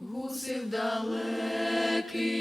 Гуси в далекий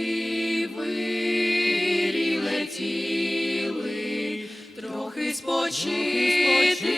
летіли, трохи спочити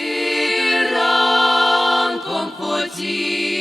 ранком хотіли,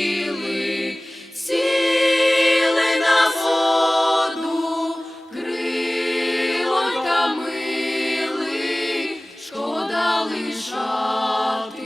сіли на воду, крилонька мили, шкода лишати,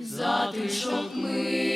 затишок милий,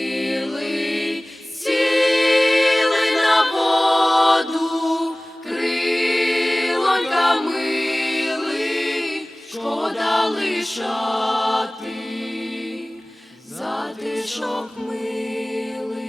шкода лишати, затишок милий,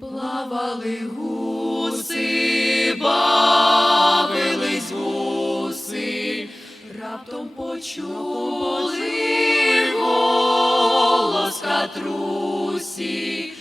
плавали гуси, бавились гуси, раптом почули голос катрусі,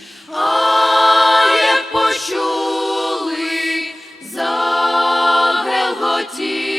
почули, загелготіли,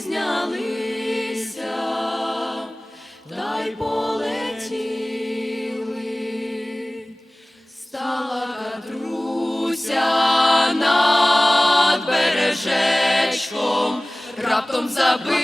знялися та й полетіли. Стала катруся над бережечком, раптом забилось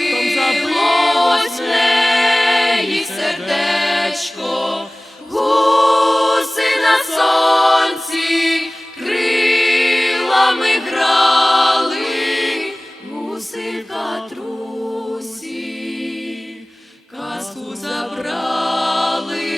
в неї сердечко, гуси на сонці крилами грали, катрусі, казку забрали,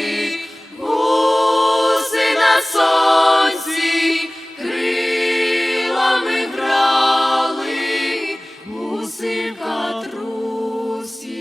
гуси на сонці крилами грали, гуси в катрусі,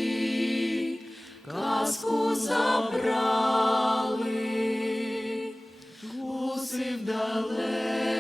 казку забрали, гуси вдале.